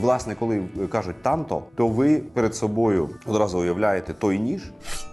Власне, коли кажуть танто, то ви перед собою одразу уявляєте той ніж,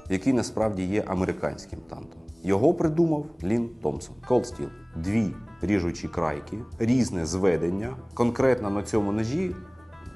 який насправді є американським танто. Його придумав Лін Томпсон. Cold Steel. Дві ріжучі крайки, різне зведення. Конкретно на цьому ножі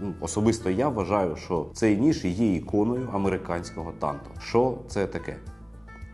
Ну, особисто я вважаю, що цей ніж є іконою американського танто. Що це таке?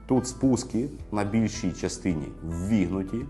Тут спуски на більшій частині ввігнуті,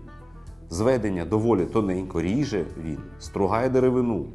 зведення доволі тоненько, ріже він, стругає деревину.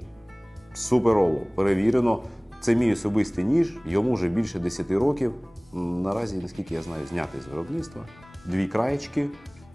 Суперово, перевірено. Це мій особистий ніж, йому вже більше 10 років. Наразі, наскільки я знаю, знятий з виробництва. Дві краєчки.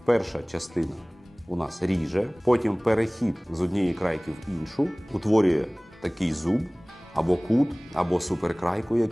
Перша частина у нас ріже, потім перехід з однієї крайки в іншу, утворює такий зуб. Або кут, або суперкрайку, як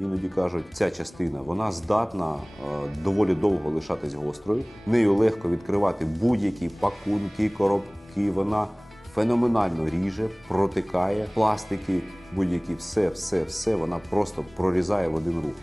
іноді кажуть, ця частина вона здатна е, доволі довго лишатись гострою. Нею легко відкривати будь-які пакунки, коробки. Вона феноменально ріже, протикає пластики, будь-які все, все, все. Вона просто прорізає в один рух.